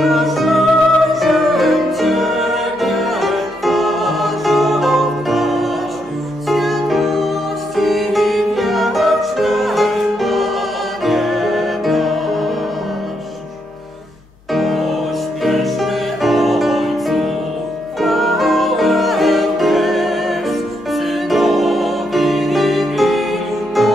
Christmas.